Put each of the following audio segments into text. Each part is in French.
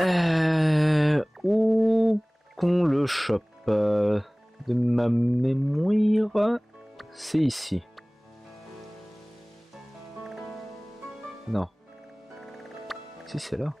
Euh, où qu'on le chope euh, De ma mémoire, c'est ici. Non. Si, c'est là.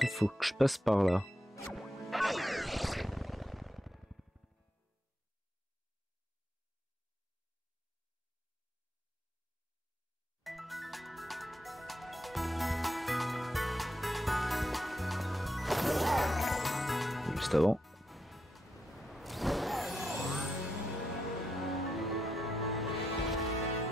Il faut que je passe par là.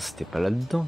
C'était pas là-dedans.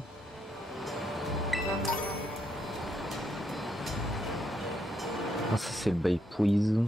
Ah, ça c'est le bail poison.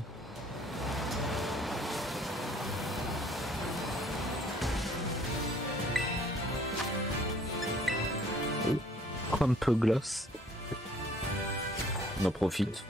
Oh, un peu glace. On en profite.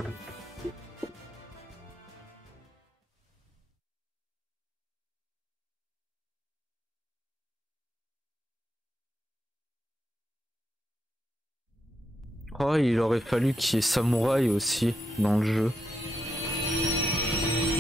Aurait fallu qu'il y ait samouraï aussi dans le jeu.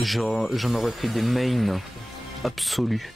J'en aurais fait des mains absolus.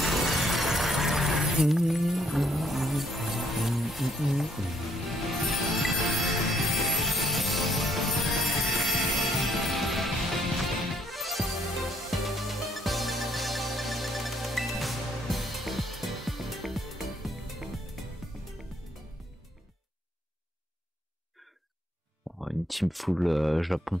Team full euh, Japon.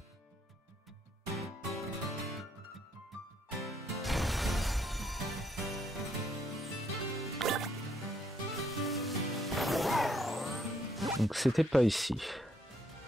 Donc c'était pas ici.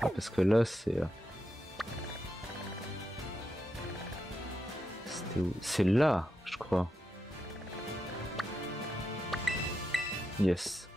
Parce que là c'est... euh, C'était où? C'est là, je crois. Yes.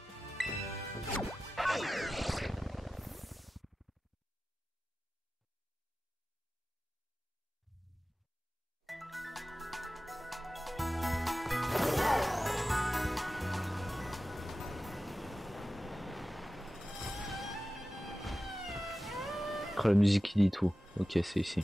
La musique qui dit tout. Ok, c'est ici.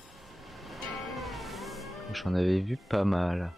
J'en avais vu pas mal.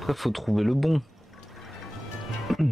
Après, faut trouver le bon. Ça,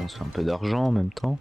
on se fait un peu d'argent en même temps.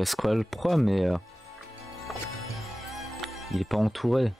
A Squall Pro, mais euh, il est pas entouré.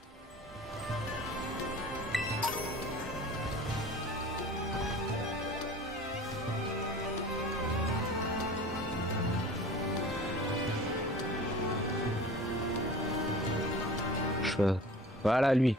Je- Voilà lui.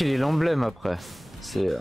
Qu'il ait l'emblème après. C'est... euh,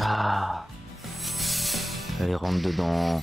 Ah Allez, rentre dedans.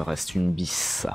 Me reste une bis.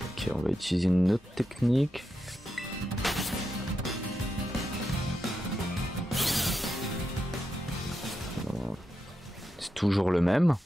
Ok, on va utiliser une autre technique. C'est toujours le même.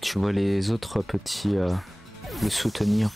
Tu vois les autres petits euh, le soutenir.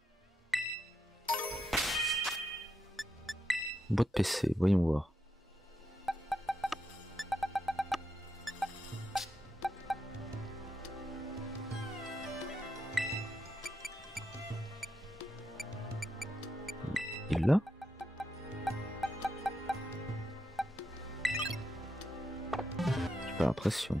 L'impression.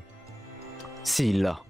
Si, l'a.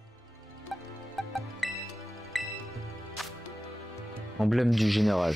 Emblème du général.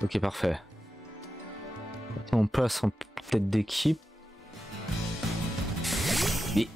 Ok, parfait. On passe en tête d'équipe. Oui.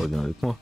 Reviens avec moi.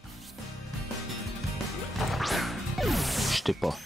Je t'ai pas.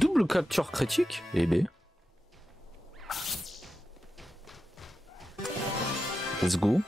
Double capture critique Eh ben. Let's go.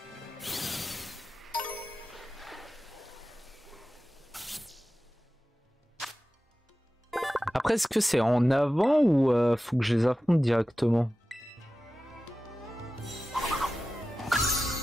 Après, est-ce que c'est en avant ou euh, faut que je les affronte directement?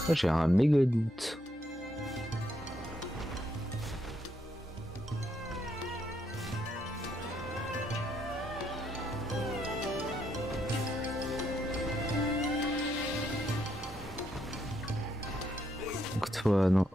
Ah, J'ai un méga doute. Non.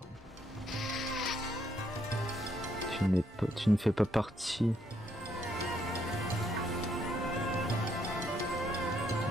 Tu, pas, tu ne fais pas partie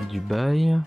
du bail.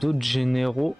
D'autres généraux.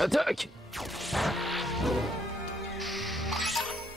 Attaque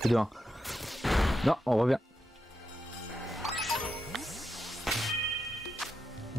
C'est deux, un. Non, on revient.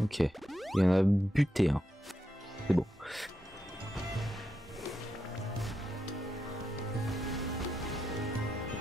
Ok. Il y en a buté un. C'est bon.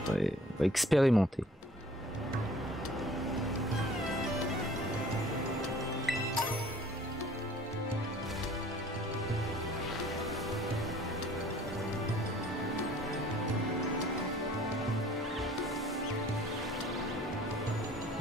On va expérimenter.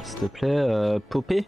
S'il te plaît, euh, popper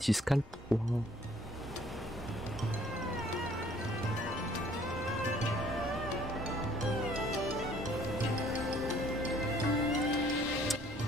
Pity Scalp 3.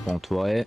Entouré.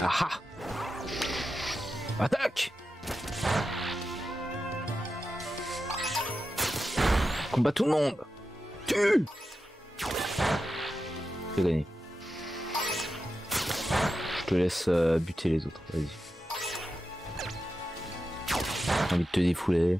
Ah ah Attaque Combat tout le monde Tue J'ai gagné. Te laisse euh, buter les autres, vas-y. J'ai envie de te défouler.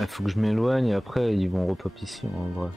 Il faut que je m'éloigne et après ils vont repop ici en vrai.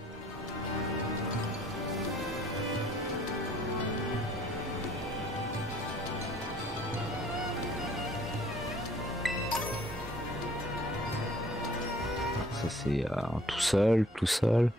Tout seul, tout seul.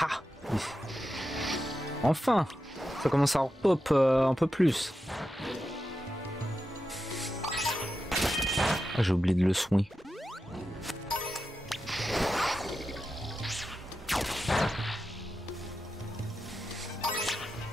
Ah. Enfin Ça commence à repop euh, un peu plus. Ah, j'ai oublié de le soigner.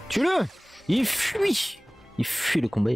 Tue-le Il fuit Il fuit le combat.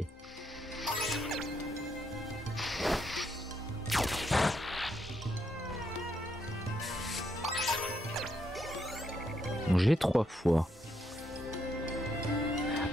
J'ai trois fois.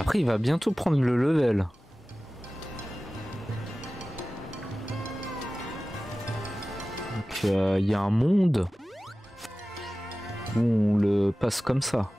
Après, il va bientôt prendre le level. Donc, euh, il y a un monde où on le passe comme ça.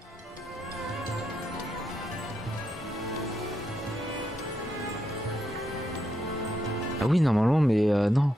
Ah oui, normalement, mais euh, non,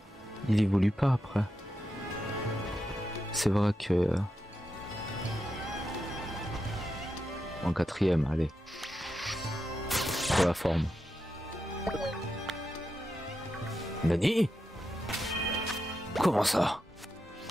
il évolue pas après. C'est vrai que... En quatrième, allez. Pour la forme. Nani? Comment ça?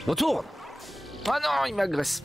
Retourne Ah non, il m'agresse.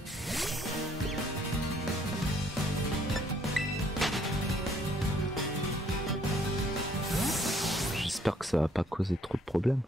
J'espère que ça va pas causer trop de problèmes.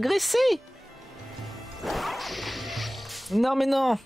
M'agresser Non mais non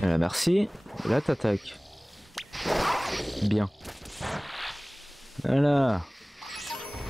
Voilà, merci. Là, t'attaques. Bien. Voilà.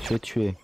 Tu es tué.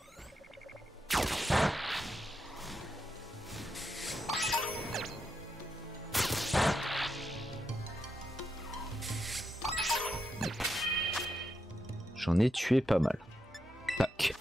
J'en ai tué pas mal. Tac.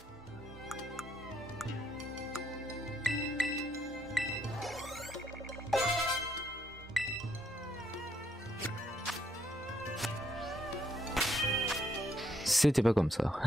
C'était pas comme ça.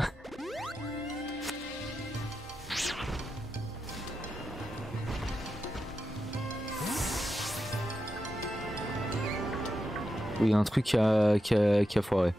Oui, un truc qui a, qui a foiré.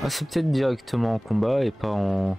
Ah, c'est peut-être directement en combat et pas en...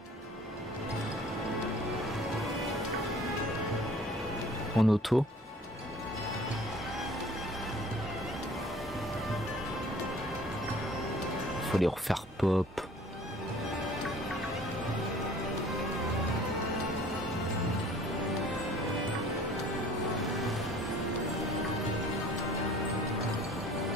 En auto. Faut les refaire pop.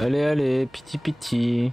Allez, allez, piti piti.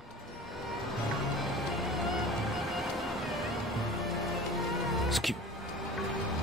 Ski.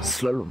Slalom.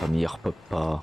Famille papa.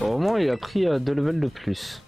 Au moins, il a pris euh, deux levels de plus.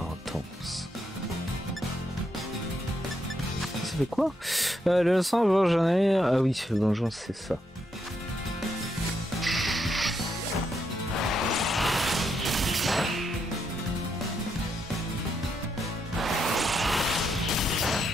Intense. Ça fait quoi? Euh, Le sang, j'en. Ah oui, le donjon, c'est ça.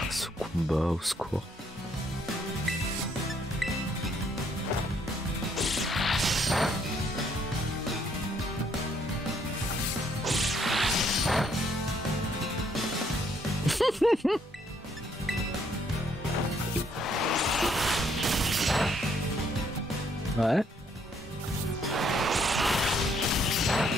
Ah, Ce combat, au secours.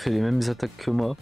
Il refait les mêmes attaques que moi.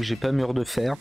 J'ai pas mur de fer.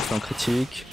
C'est un critique.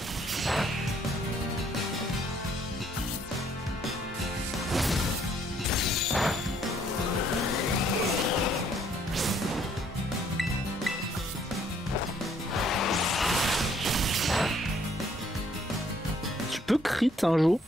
Tu peux crit un jour?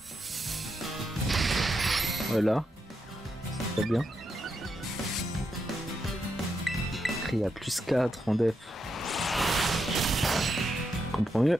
Voilà. Très bien. Crit à plus 4 en def. Comprends mieux.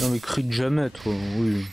Non mais crie de jamais toi, oui.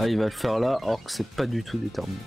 Ah il va le faire là alors que c'est pas du tout déterminé.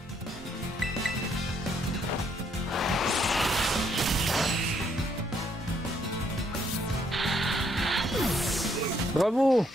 Bravo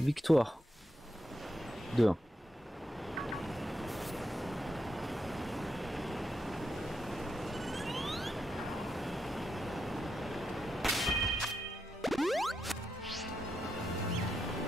Victoire 2-1.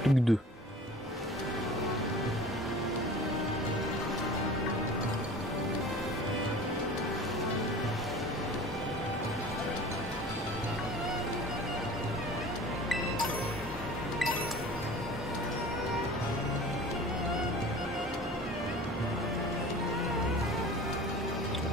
Plus que 2.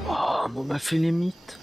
Oh, on m'a fait les mythes.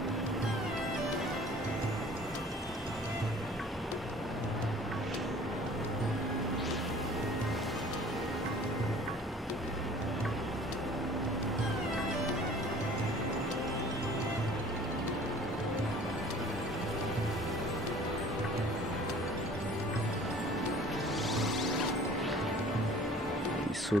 Il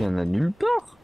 y en a nulle part.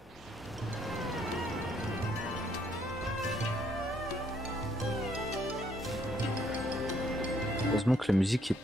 Heureusement que la musique est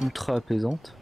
ultra apaisante.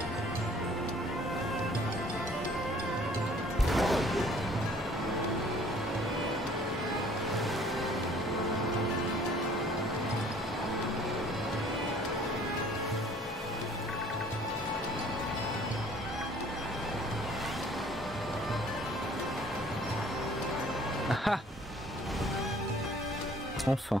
Enfin.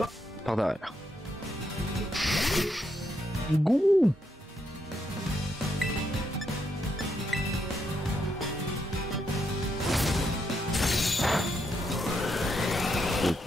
Oh, par derrière. Le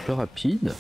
plus rapide.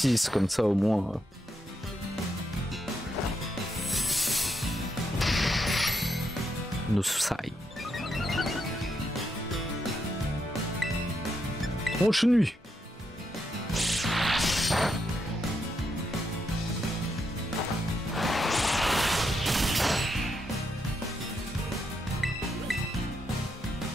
6 comme ça au moins. euh. No sai. Tranche nuit.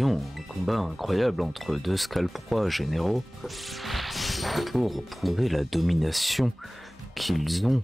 Un combat incroyable entre deux scalproies généraux pour prouver la domination qu'ils ont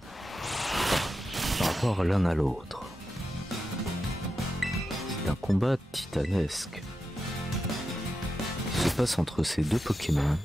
par, par rapport l'un à l'autre. C'est un combat titanesque qui se passe entre ces deux Pokémon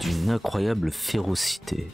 d'une incroyable férocité.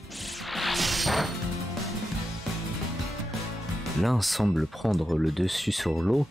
L'un semble prendre le dessus sur l'eau,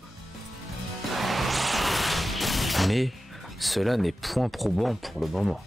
mais cela n'est point probant pour le moment.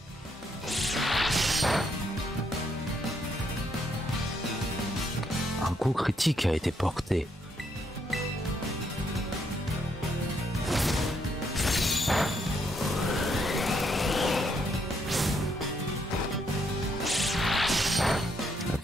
Un coup critique a été porté.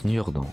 Bienvenue dans...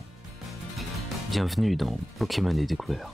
Bienvenue dans Pokémon et découvert.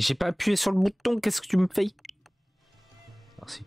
J'ai pas appuyé sur le bouton, qu'est-ce que tu me fais? Merci.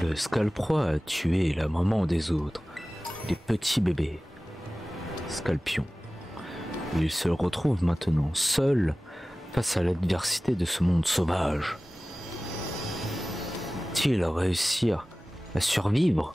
Le Scalproie a tué la maman des autres, les petits bébés. Scalpion. Il se retrouve maintenant seul face à l'adversité de ce monde sauvage. Va-t-il réussir survivre.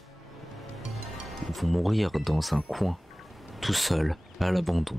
Ou vont mourir dans un coin, tout seul, à l'abandon.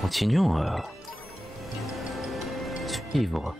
Continuons à suivre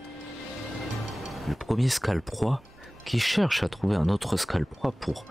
le premier scalproie qui cherche à trouver un autre scalproie pour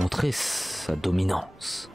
montrer sa dominance.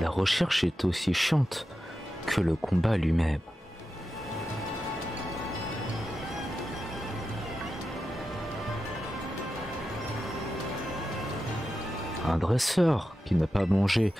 La recherche est aussi chiante que le combat lui-même. Un dresseur qui n'a pas mangé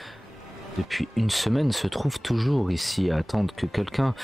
depuis une semaine, se trouve toujours ici à attendre que quelqu'un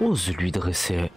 ose lui, dresser,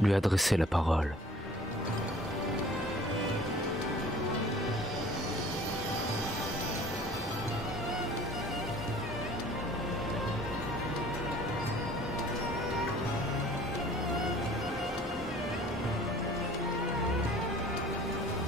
lui adresser la parole.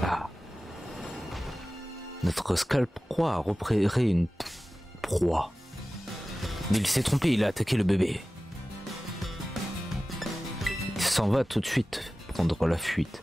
Ah. Notre scalp croit à repérer une proie. Mais il s'est trompé, il a attaqué le bébé. Il s'en va tout de suite prendre la fuite.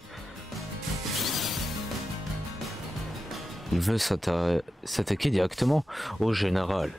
Il veut s'attaquer directement au général.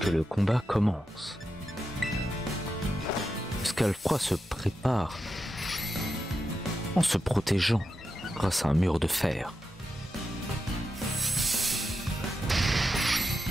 Que le combat commence. Scalfroy se prépare en se protégeant grâce à un mur de fer.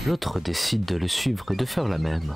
L'autre décide de le suivre et de faire la même.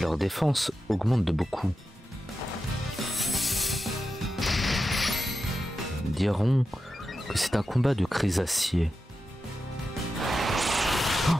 Leur défense augmente de beaucoup. diront que c'est un combat de crésaciers. Oh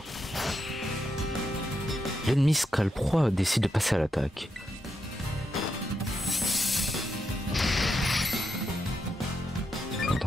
L'ennemi Scalproie décide de passer à l'attaque.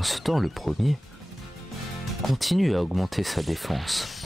Pendant ce temps, le premier continue à augmenter sa défense.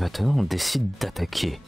Maintenant, on décide d'attaquer.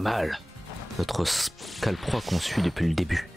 Mal notre scalproie qu'on suit depuis le début.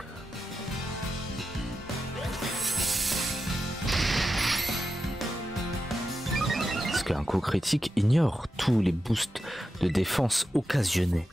Parce qu'un coup critique ignore tous les boosts de défense occasionnés.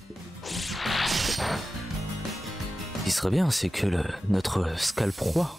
Ce qui serait bien, c'est que le, notre scalproie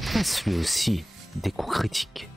fasse lui aussi des coups critiques.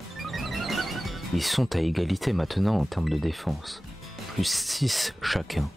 Ils sont à égalité maintenant en termes de défense. Plus 6 chacun.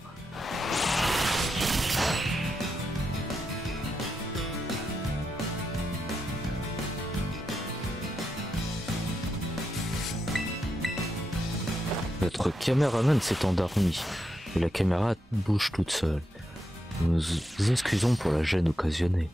Notre caméraman s'est endormi et la caméra bouge toute seule. Nous nous excusons pour la gêne occasionnée.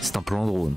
C'est un plan drone.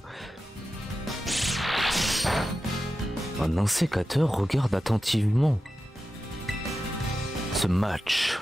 Un insécateur regarde attentivement ce match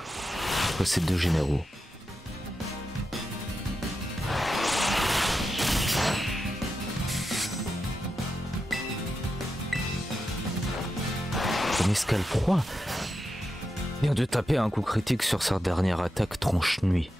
entre ces deux généraux. Escale froid vient de taper un coup critique sur sa dernière attaque tranche-nuit.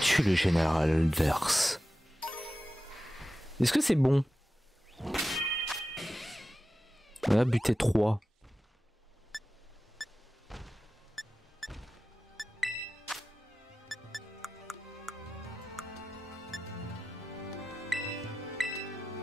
Tue le général Verse. Est-ce que c'est bon? On a buté 3.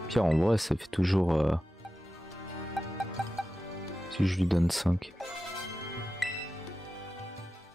Pierre en vrai ça fait toujours... euh, Si je lui donne 5.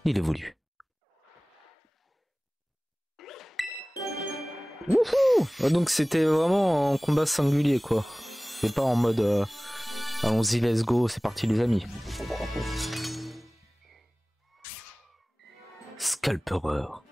Il évolue. Wouhou Ah, Donc c'était vraiment en combat singulier quoi. C'est pas en mode euh, allons-y let's go, c'est parti les amis. Scalperer.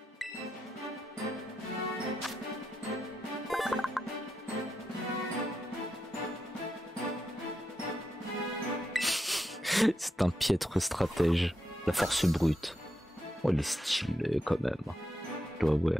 C'est un piètre stratège. La force brute. Oh, il est stylé quand même. Je dois avouer.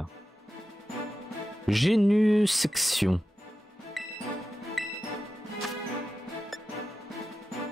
Génu section.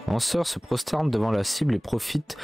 Lanceur se prosterne devant la cible et profite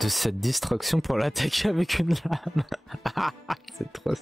de cette distraction pour l'attaquer avec une lame. C'est trop.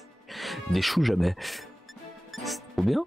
N'échoue jamais. C'est trop bien.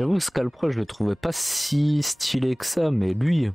J'avoue que Scalpro, je le trouvais pas si stylé que ça, mais lui.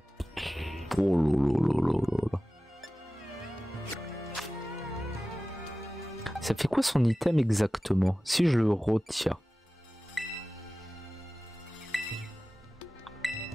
Oh là. Ça fait quoi son item exactement Si je le retiens?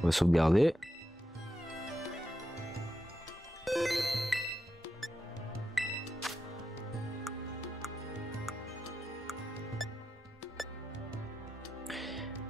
On va sauvegarder.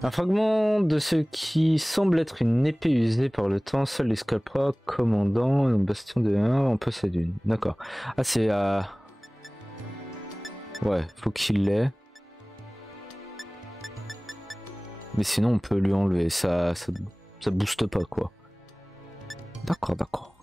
Un fragment de ce qui semble être une épée usée par le temps, seul les scalpera commandant un bastion de 1 en possède une. D'accord. Ah c'est à... Ouais, faut qu'il l'ait. Mais sinon on peut lui enlever, ça, ça, booste pas quoi. D'accord, d'accord.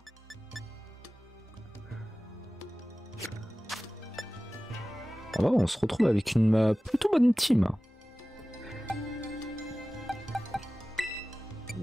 Ah bah, on se retrouve avec une euh, plutôt bonne team.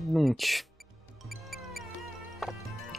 Donc.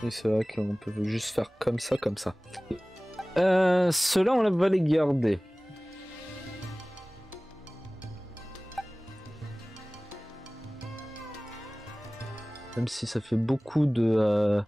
C'est vrai qu'on peut juste faire comme ça, comme ça. Euh, Ceux-là, on va les garder. Même si ça fait beaucoup de euh,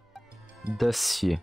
d'acier.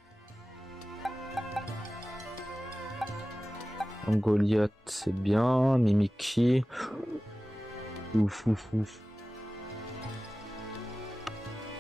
Goliath, c'est bien. Mimiki. Ouf, ouf, ouf.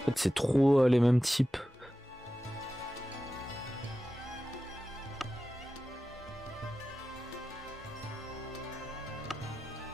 En fait, c'est trop euh, les mêmes types.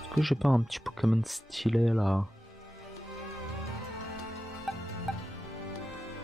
Est-ce que j'ai pas un petit Pokémon stylé là?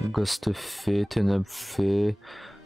Ghost Fée, Ténèbres Fée.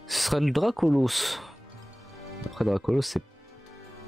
Ce serait le Dracolos. Après Dracolos, c'est.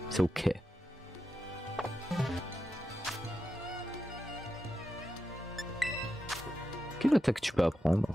C'est ok. Attaque tu peux apprendre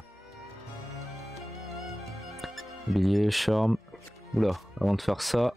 Billet, charme. Oula, avant de faire ça.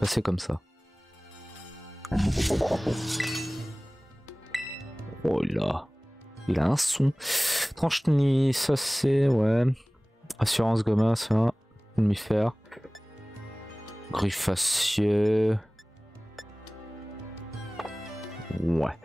Passer comme ça. Oh là. Il a un son. Tranche nuit, ça c'est. Ouais. Assurance Goma, ça. Ennemi fer. Griffacier. Ouais.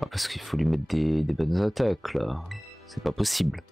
Ah, parce qu'il faut lui mettre des, bonnes attaques là. C'est pas possible.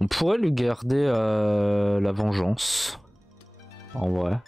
On pourrait lui garder euh, la vengeance. En vrai.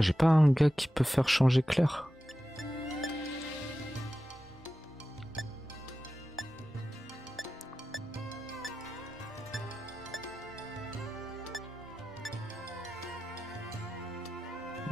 J'ai pas un gars qui peut faire changer Claire?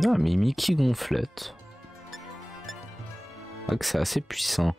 Ah mais Mickey gonflette. Ah que c'est assez puissant.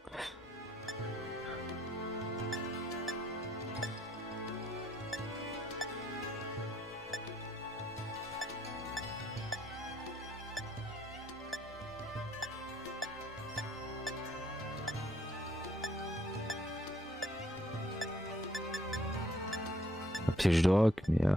Piège de rock, mais... Euh...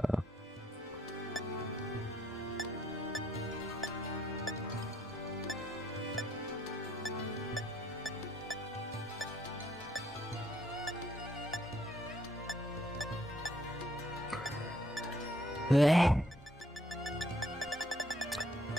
Ouais.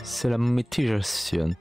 C'est la mitigation.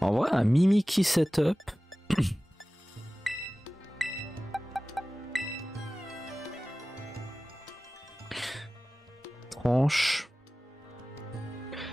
En vrai, un Mimiki setup.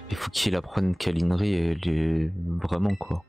Il faut qu'il apprenne câlinerie et les... vraiment quoi.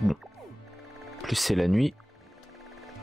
Bon. Plus c'est la nuit,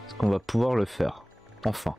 est-ce qu'on va pouvoir le faire? Enfin.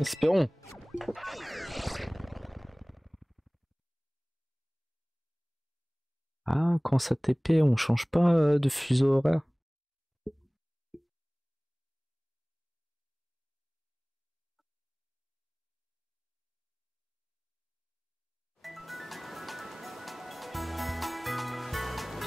Espérons. France ATP, on change pas euh, de fuseau horaire?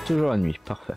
Toujours la nuit, parfait.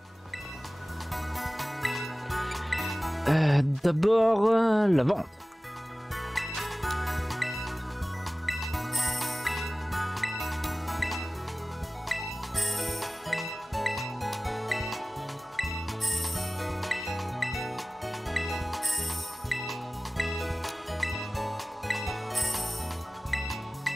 Euh, d'abord, euh, la.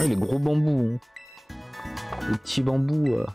Ah, les gros bambous. hein. Les petits bambous. euh.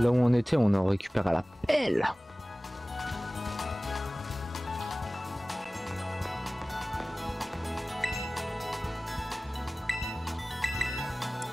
Là où on était, on en récupère à la pelle.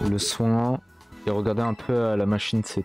Le soin. Et regarder un peu à la machine CT.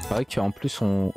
C'est vrai qu'en plus, on...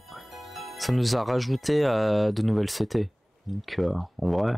ça nous a rajouté à de nouvelles CT. Donc, euh, en vrai.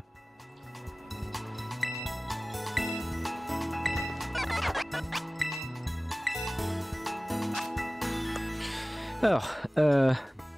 Alors, euh...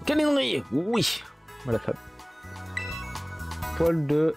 calendrier, oui, voilà femme. Poil de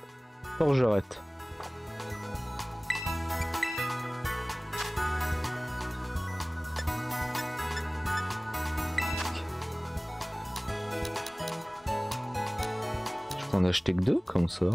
forgerette. Je peux en acheter que deux comme ça.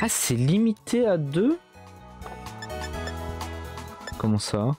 Ah, c'est limité à deux? Comment ça?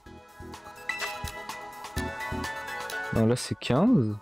Non, là c'est 15.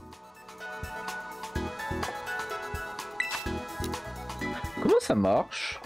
Comment ça marche?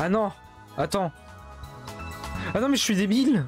Ah non Attends Ah non mais je suis débile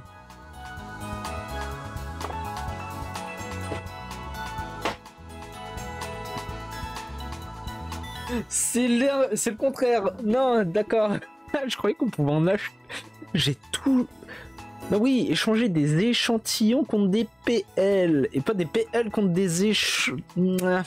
C'est le, contraire. Non, d'accord. Je croyais qu'on pouvait en acheter. J'ai tout. Bah oui, échanger des échantillons contre des PL et pas des PL contre des éch. Mouah.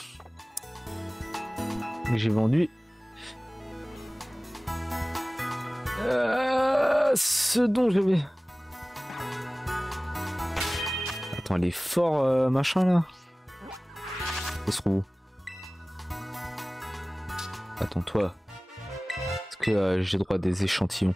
J'ai vendu. Euh, ce dont je vais. Attends, les forts euh, machin là. Ils se trouve Attends, toi. Est-ce que euh, j'ai droit à des échantillons?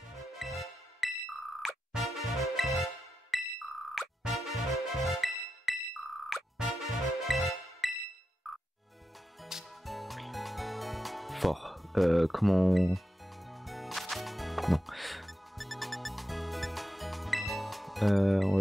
Fort. Euh, comment...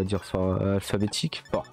dire fort euh, alphabétique. Fort.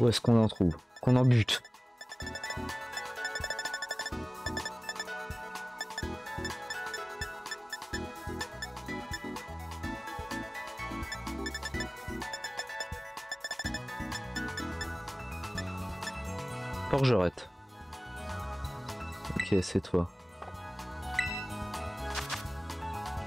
Où est-ce qu'on en trouve? Qu'on en bute Forgerette. Ok, c'est toi.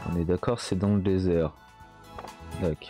On est d'accord, c'est dans le désert. D'accord.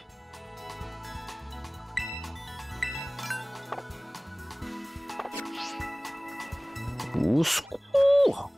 Au secours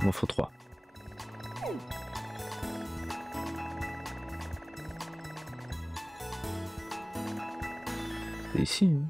Il m'en faut trois. C'est ici. hein.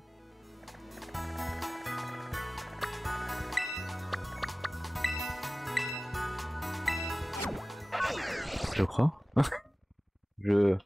Je crois. Je.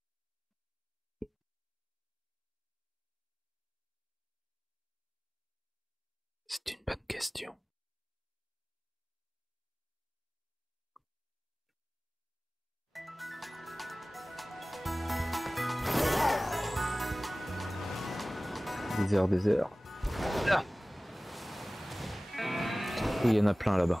Oui, il y en a plein là-bas.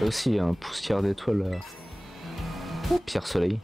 Là aussi, un poussière d'étoiles. euh. Oh, pierre soleil.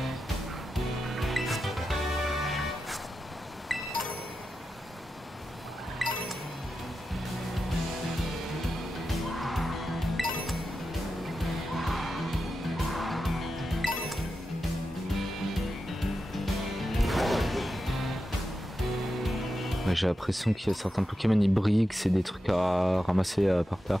J'ai l'impression qu'il y a certains Pokémon ils brillent, que c'est des trucs à ramasser euh, par terre.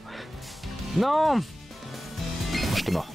Non oh, J'étais mort.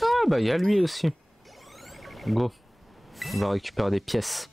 Ah bah il y a lui aussi. Go. On va récupérer des pièces.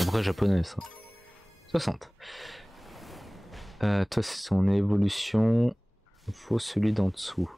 Un vrai japonais ça. 60. Euh, toi c'est son évolution. Il faut celui d'en dessous.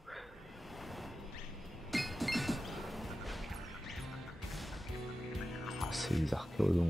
Ah, c'est les archéologues.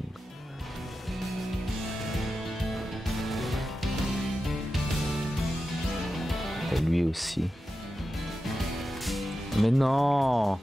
Et lui aussi. Mais non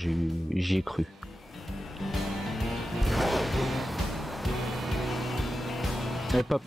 j'y ai cru. Allez, pop.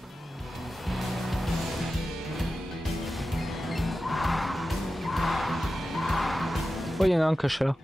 Oh, il y en a un caché là.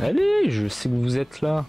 Allez, je sais que vous êtes là.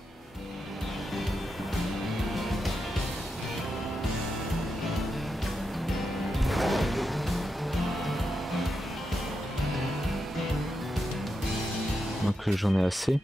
j'en ai assez.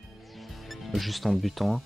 Juste en butant.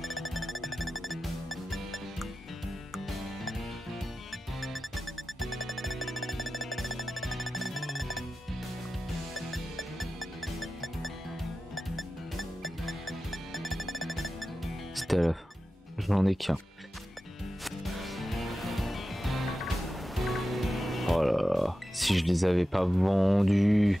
Les pas vendus.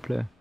S'il.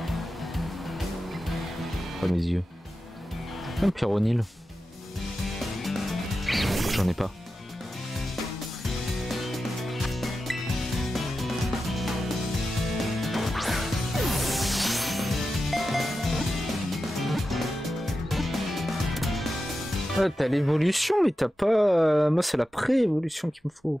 T'as l'évolution, mais t'as pas... Euh, moi, c'est la pré-évolution qu'il me faut.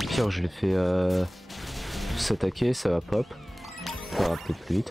Pire, je l'ai fait euh, s'attaquer, ça va pop. Peut-être plus.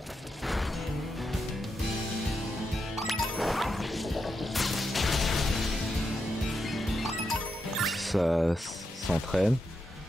Ça s'entraîne,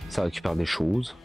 ça récupère des choses.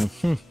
Mm-hmm.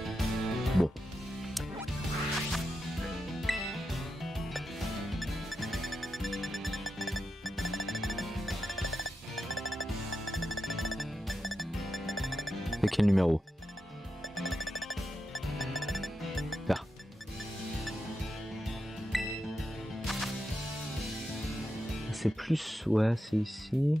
Ouais, c'est ici.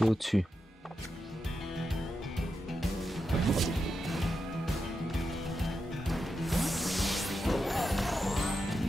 Et au-dessus.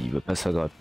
Il veut pas s'aggraver.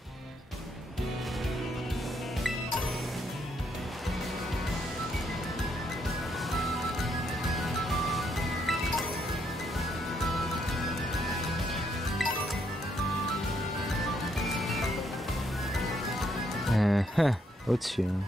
Hein.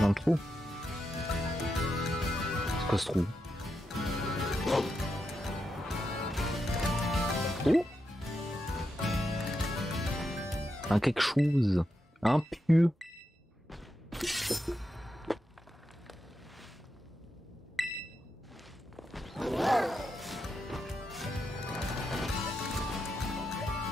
Dans le trou C'est quoi ce trou? Un quelque chose. Un pieu.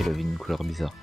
Il avait une couleur bizarre.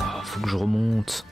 Ah, faut que je remonte.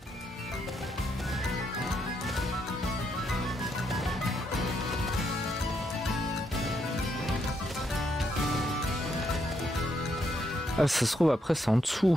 Ah, ça se trouve après c'est en dessous.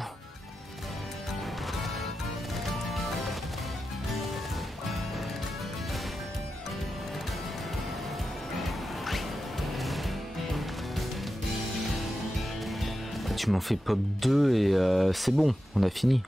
Tu m'en fais pop 2 et euh, c'est bon, on a fini.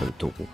Le taureau.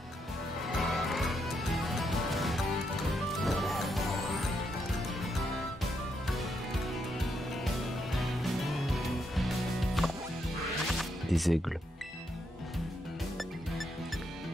Des aigles.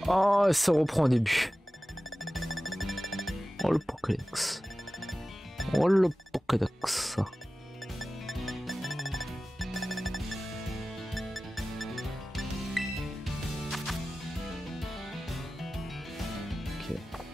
Oh, ça reprend au début. Oh le Pokédex. Oh le Pokédex. Ok,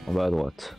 on va à droite.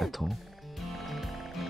Attends.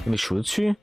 Mais je suis au-dessus.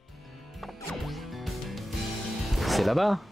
C'est là-bas. Je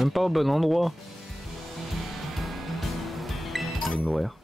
même pas au bon endroit. Je vais mourir.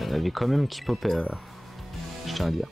Il y en avait quand même qui popaient. euh, Je tiens à dire.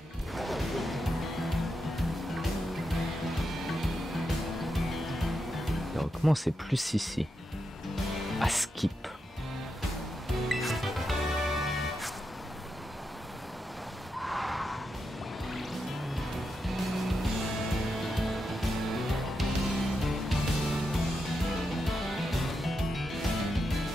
Alors, comment c'est plus ici À skip.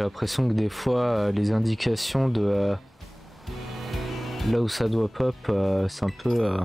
J'ai l'impression que des fois euh, les indications de euh, là où ça doit pop, euh, c'est un peu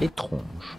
étrange.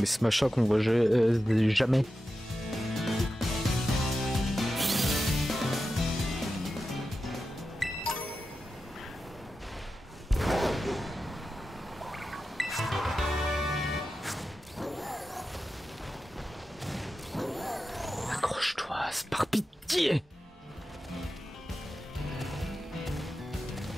mais ce machin qu'on voit jamais.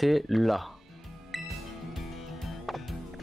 Là.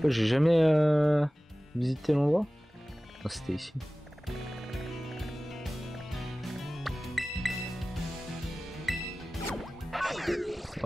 J'ai jamais euh, visité l'endroit? C'était ici.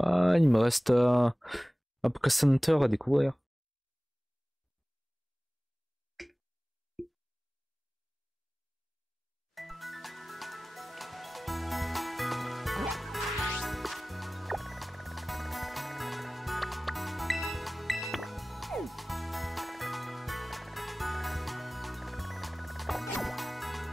Ah, il me reste un, un Center à découvrir.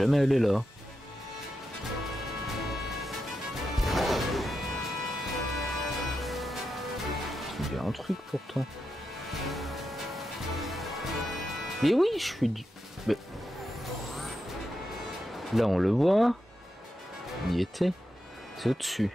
Jamais allé là. Il y a un truc pourtant. Mais oui, je suis du... Mais... Là, on le voit. Il y était. C'est au-dessus.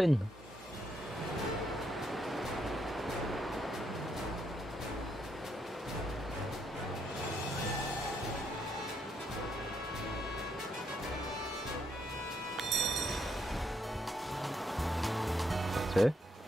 Peine.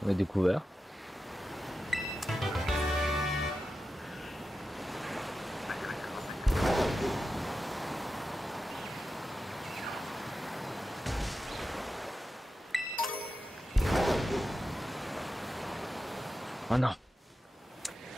On a découvert.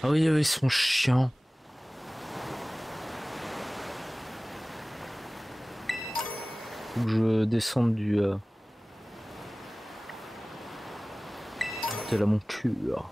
Ah oui, ils sont chiants. Faut que je descende du... Euh, de la monture.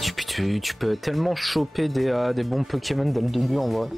Tu, tu, peux tellement choper des, euh, des bons Pokémon dès le début en vrai.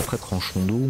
Après tranchon d'eau.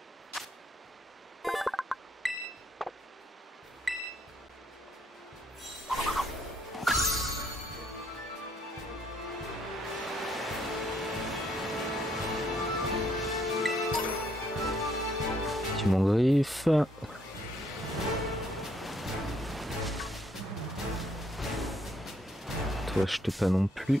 T'ai pas non plus.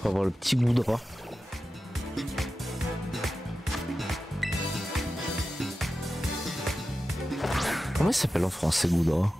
Pour avoir le petit bout. Comment il s'appelle en français bout de rat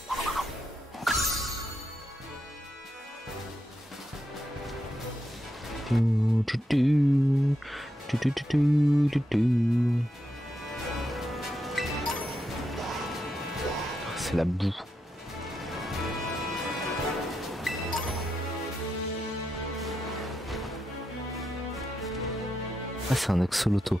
Ah, c'est un axoloto.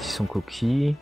Ils sont coquilles.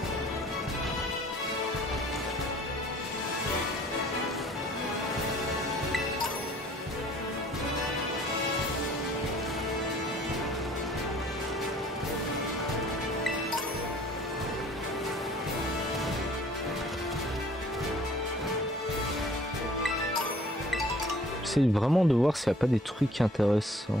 Vraiment de voir s'il n'y a pas des trucs intéressants.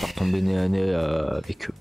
Par tomber nez à nez euh, avec eux.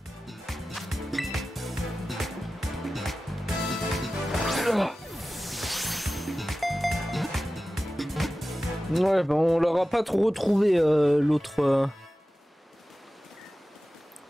Ouais, bah on leur a pas trop retrouvé euh, l'autre euh,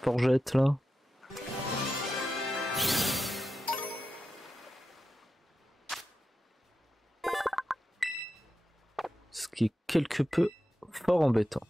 forgette là. Quelque peu fort embêtant.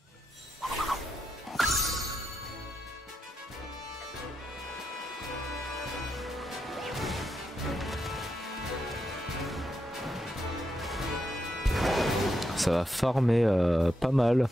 Ça va farmer euh, pas mal.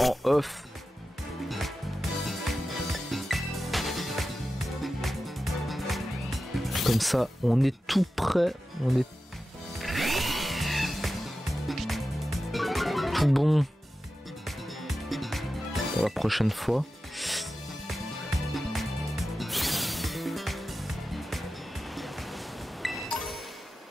En off. Comme ça, on est tout prêt. On est tout bon pour la prochaine fois.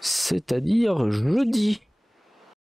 C'est-à-dire jeudi.